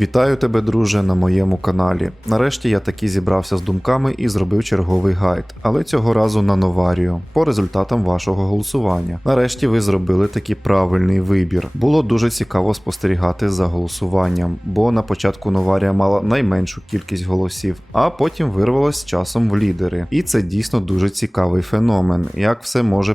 Вітаю тебе, друже, на моєму каналі. Нарешті я таки зібрався з думками і зробив черговий гайд, але цього разу на Новарію, по результатам вашого голосування. Нарешті ви зробили такий правильний вибір. Було дуже цікаво спостерігати за голосуванням, бо на початку Новарія мала найменшу кількість голосів, а потім вирвалась часом в лідери. І це дійсно дуже цікавий феномен, як все може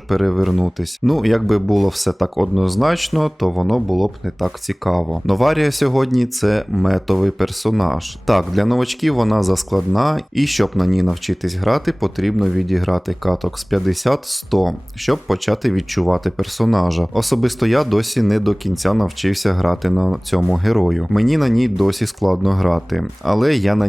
перевернутись. Ну, якби було все так однозначно, то воно було б не так цікаво. Новарія сьогодні це метовий персонаж. Так, для новачків вона заскладна, і щоб на ній навчитись грати, потрібно відіграти каток з 50-100, щоб почати відчувати персонажа. Особисто я досі не до кінця навчився грати на цьому герою. Мені на ній досі складно грати, але я на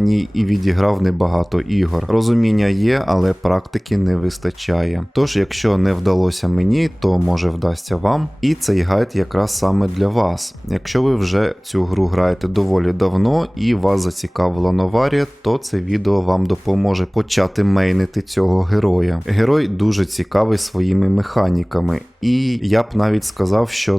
ній і відіграв небагато ігор. Розуміння є, але практики не вистачає. Тож, якщо не вдалося мені, то може вдасться вам. І цей гайд якраз саме для вас. Якщо ви вже цю гру граєте доволі давно і вас зацікавила Новарія, то це відео вам допоможе почати мейнити цього героя. Герой дуже цікавий своїми механіками. І я б навіть сказав, що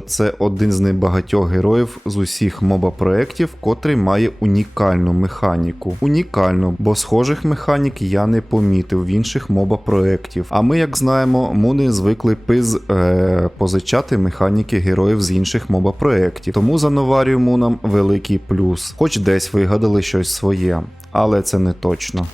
це один з небагатьох героїв з усіх моба проєктів, котрий має унікальну механіку. Унікальну, бо схожих механік я не помітив в інших моба проєктів. А ми, як знаємо, муни звикли пиз е, позичати механіки героїв з інших моба проєктів. Тому за Новарію Мунам великий плюс, хоч десь вигадали щось своє, але це не точно.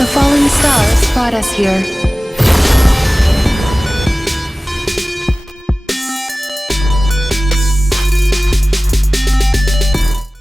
The falling stars brought us here.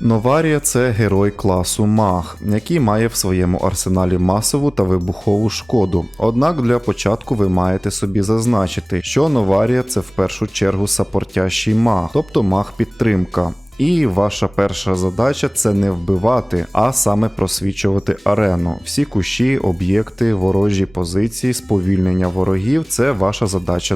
Новарія це герой класу Маг, який має в своєму арсеналі масову та вибухову шкоду. Однак для початку ви маєте собі зазначити, що Новарія це в першу чергу сапортящий маг, тобто маг підтримка. І ваша перша задача це не вбивати, а саме просвічувати арену. Всі кущі, об'єкти, ворожі позиції, сповільнення ворогів це ваша задача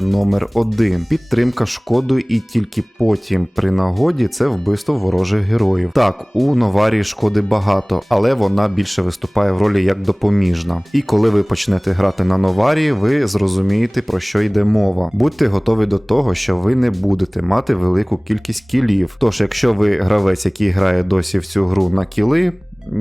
номер один. Підтримка шкоду і тільки потім при нагоді це вбивство ворожих героїв. Так, у Новарії шкоди багато, але вона більше виступає в ролі як допоміжна. І коли ви почнете грати на Новарії, ви зрозумієте про що йде мова. Будьте готові до того, що ви не будете мати велику кількість кілів. Тож, якщо ви гравець, який грає досі в цю гру на кіли.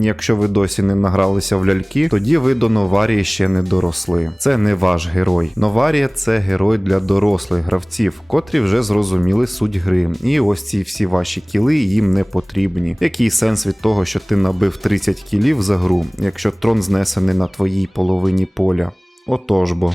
Якщо ви досі не награлися в ляльки, тоді ви до Новарії ще не доросли. Це не ваш герой. Новарія це герой для дорослих гравців, котрі вже зрозуміли суть гри. І ось ці всі ваші кіли їм не потрібні. Який сенс від того, що ти набив 30 кілів за гру, якщо трон знесений на твоїй половині поля? Отож бо.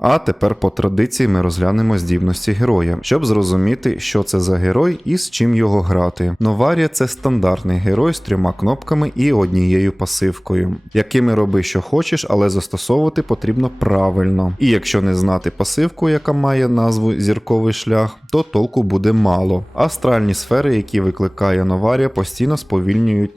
А тепер по традиції ми розглянемо здібності героя, щоб зрозуміти, що це за герой і з чим його грати. Новарія це стандартний герой з трьома кнопками і однією пасивкою, якими роби, що хочеш, але застосовувати потрібно правильно. І якщо не знати пасивку, яка має назву зірковий шлях, то толку буде мало. Астральні сфери, які викликає Новарія, постійно сповільнюють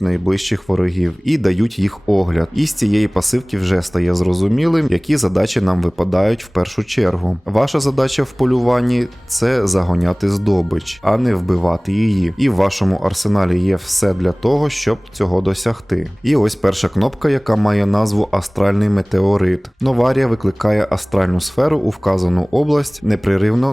найближчих ворогів і дають їх огляд. І з цієї пасивки вже стає зрозумілим, які задачі нам випадають в першу чергу. Ваша задача в полюванні це загоняти здобич, а не вбивати її. І в вашому арсеналі є все для того, щоб цього досягти. І ось перша кнопка, яка має назву Астральний метеорит. Новарія викликає астральну сферу у вказану область, непреривно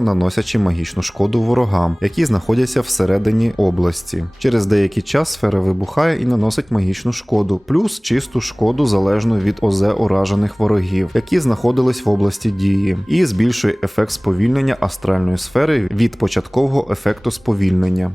наносячи магічну шкоду ворогам, які знаходяться всередині області. Через деякий час сфера вибухає і наносить магічну шкоду, плюс чисту шкоду залежно від ОЗ уражених ворогів, які знаходились в області дії, і збільшує ефект сповільнення астральної сфери від початкового ефекту сповільнення.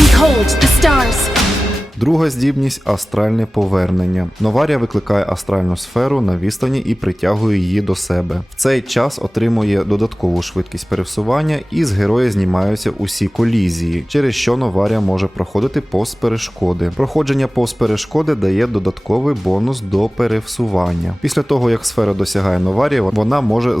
Behold the stars. Друга здібність астральне повернення. Новарія викликає астральну сферу на відстані і притягує її до себе. В цей час отримує додаткову швидкість пересування і з героя знімаються усі колізії, через що Новарія може проходити повз перешкоди. Проходження повз перешкоди дає додатковий бонус до пересування. Після того, як сфера досягає Новарія, вона може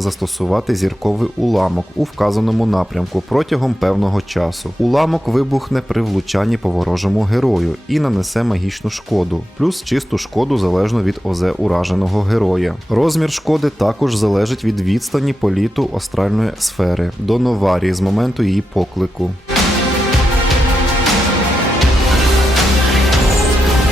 застосувати зірковий уламок у вказаному напрямку протягом певного часу. Уламок вибухне при влучанні по ворожому герою і нанесе магічну шкоду, плюс чисту шкоду залежно від ОЗ ураженого героя. Розмір шкоди також залежить від відстані політу астральної сфери до Новарії з моменту її поклику.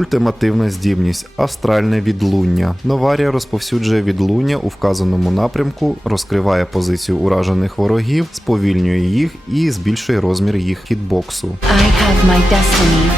Ультимативна здібність астральне відлуння. Новарія розповсюджує відлуння у вказаному напрямку, розкриває позицію уражених ворогів, сповільнює їх і збільшує розмір їх хітбоксу. I have my destiny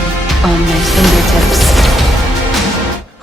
on my fingertips.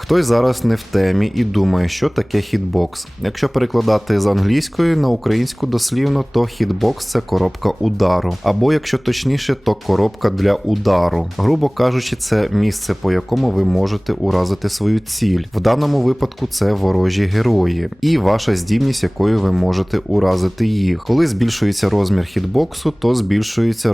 Хтось зараз не в темі і думає, що таке хітбокс. Якщо перекладати з англійської на українську дослівно, то хітбокс це коробка удару, або якщо точніше, то коробка для удару. Грубо кажучи, це місце, по якому ви можете уразити свою ціль. В даному випадку це ворожі герої, і ваша здібність, якою ви можете уразити їх. Коли збільшується розмір хітбоксу, то збільшується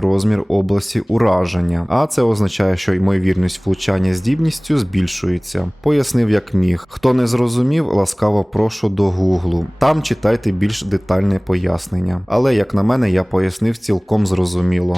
розмір області ураження, а це означає, що ймовірність влучання здібністю збільшується. Пояснив як міг. Хто не зрозумів, ласкаво прошу до гуглу. Там читайте більш детальне пояснення. Але як на мене, я пояснив цілком зрозуміло.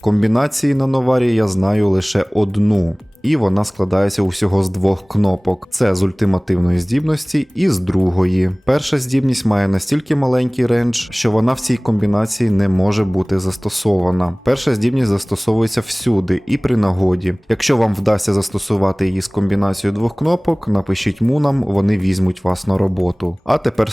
Комбінації на новарі я знаю лише одну. І вона складається усього з двох кнопок: це з ультимативної здібності і з другої. Перша здібність має настільки маленький рендж, що вона в цій комбінації не може бути застосована. Перша здібність застосовується всюди і при нагоді. Якщо вам вдасться застосувати її з комбінацією двох кнопок, напишіть мунам, вони візьмуть вас на роботу. А тепер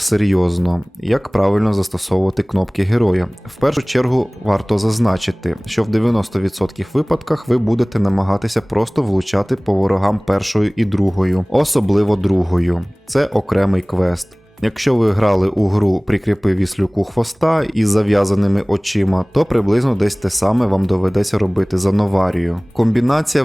серйозно, як правильно застосовувати кнопки героя. В першу чергу варто зазначити, що в 90% випадках ви будете намагатися просто влучати по ворогам першою і другою, особливо другою. Це окремий квест. Якщо ви грали у гру Прикріпи віслюку хвоста із зав'язаними очима, то приблизно десь те саме вам доведеться робити за новарію. Комбінація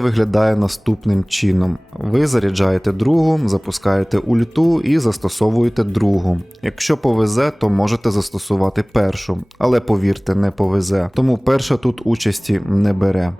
виглядає наступним чином: ви заряджаєте другу, запускаєте ульту і застосовуєте другу. Якщо повезе, то можете застосувати першу, але повірте, не повезе. Тому перша тут участі не бере.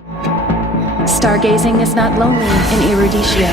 Stargazing is not lonely in Eruditio.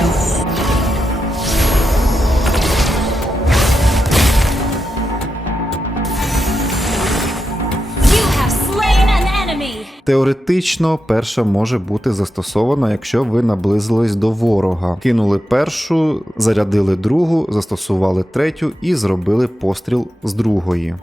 Теоретично перша може бути застосована, якщо ви наблизились до ворога. Кинули першу, зарядили другу, застосували третю і зробили постріл з другої.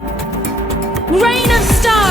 Rain of stars!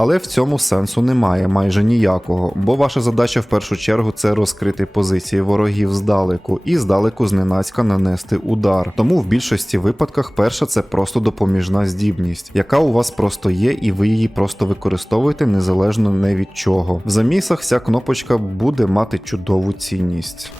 Але в цьому сенсу немає майже ніякого, бо ваша задача в першу чергу це розкрити позиції ворогів здалеку і здалеку зненацька нанести удар. Тому в більшості випадках перша це просто допоміжна здібність, яка у вас просто є, і ви її просто використовуєте незалежно не від чого. В замісах ця кнопочка буде мати чудову цінність.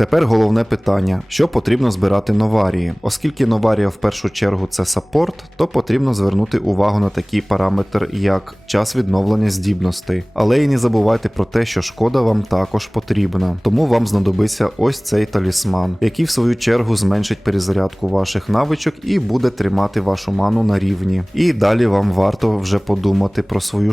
Тепер головне питання: що потрібно збирати новарії? Оскільки новарія в першу чергу це саппорт, то потрібно звернути увагу на такий параметр, як час відновлення здібностей. Але і не забувайте про те, що шкода вам також потрібна. Тому вам знадобиться ось цей талісман, який в свою чергу зменшить перезарядку ваших навичок і буде тримати вашу ману на рівні. І далі вам варто вже подумати про свою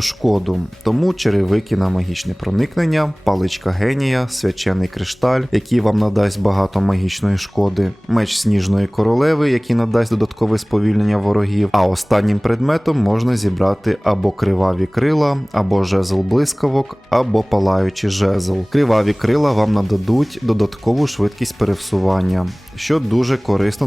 шкоду. Тому черевики на магічне проникнення, паличка генія, свячений кришталь, який вам надасть багато магічної шкоди, меч сніжної королеви, який надасть додаткове сповільнення ворогів. А останнім предметом можна зібрати або криваві крила, або жезл блискавок, або палаючий жезл. Криваві крила вам нададуть додаткову швидкість перевсування. Що дуже корисно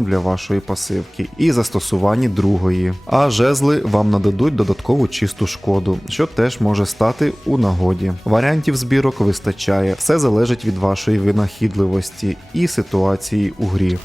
для вашої пасивки, і застосуванні другої. А жезли вам нададуть додаткову чисту шкоду, що теж може стати у нагоді. Варіантів збірок вистачає, все залежить від вашої винахідливості і ситуації у грі.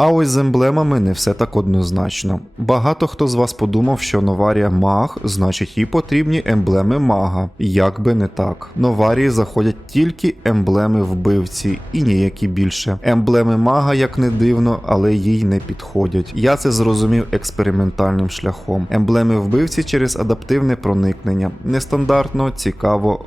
А ось з емблемами не все так однозначно. Багато хто з вас подумав, що новарія маг, значить їй потрібні емблеми мага. Як би не так. Новарії заходять тільки емблеми вбивці і ніякі більше. Емблеми мага, як не дивно, але їй не підходять. Я це зрозумів експериментальним шляхом. Емблеми вбивці через адаптивне проникнення. Нестандартно, цікаво,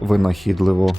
винахідливо.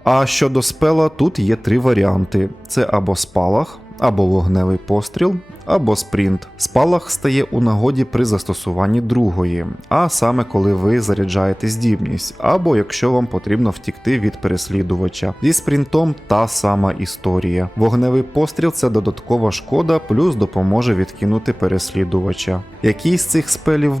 А щодо спела, тут є три варіанти: це або спалах, або вогневий постріл, або спринт. Спалах стає у нагоді при застосуванні другої, а саме коли ви заряджаєте здібність, або якщо вам потрібно втікти від переслідувача. Зі спринтом та сама історія. Вогневий постріл це додаткова шкода, плюс допоможе відкинути переслідувача. Який з цих спелів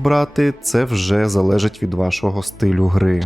брати, це вже залежить від вашого стилю гри.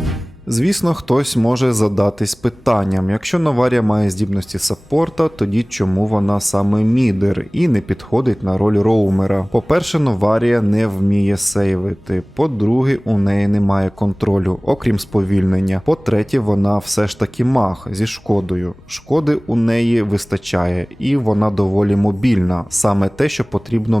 Звісно, хтось може задатись питанням: якщо Новарія має здібності саппорта, тоді чому вона саме мідер і не підходить на роль роумера? По-перше, Новарія не вміє сейвити. По-друге, у неї немає контролю, окрім сповільнення. По-третє, вона все ж таки маг зі шкодою. Шкоди у неї вистачає, і вона доволі мобільна, саме те, що потрібно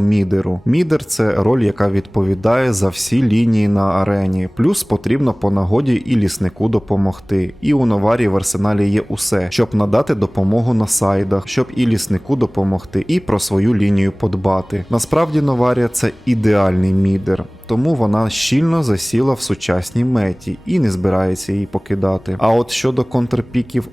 мідеру. Мідер це роль, яка відповідає за всі лінії на арені. Плюс потрібно по нагоді і ліснику допомогти. І у Новарі в арсеналі є усе, щоб надати допомогу на сайдах, щоб і ліснику допомогти, і про свою лінію подбати. Насправді Новарія це ідеальний мідер. Тому вона щільно засіла в сучасній меті і не збирається її покидати. А от щодо контрпіків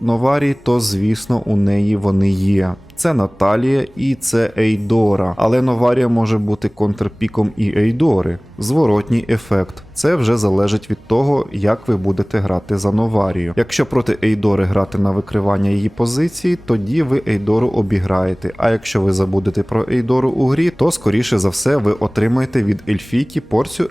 Новарії, то звісно у неї вони є. Це Наталія і це Ейдора. Але Новарія може бути контрпіком і Ейдори. Зворотній ефект. Це вже залежить від того, як ви будете грати за Новарію. Якщо проти Ейдори грати на викривання її позиції, тоді ви Ейдору обіграєте. А якщо ви забудете про Ейдору у грі, то скоріше за все ви отримаєте від Ельфійки порцію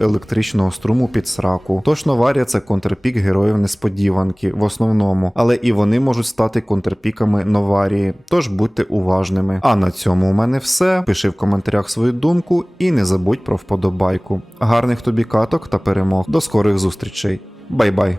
електричного струму під сраку. Тож Новарія це контрпік героїв несподіванки в основному, але і вони можуть стати контрпіками Новарії. Тож будьте уважними. А на цьому у мене все. Пиши в коментарях свою думку і не забудь про вподобайку. Гарних тобі каток та перемог. До скорих зустрічей. Бай-бай!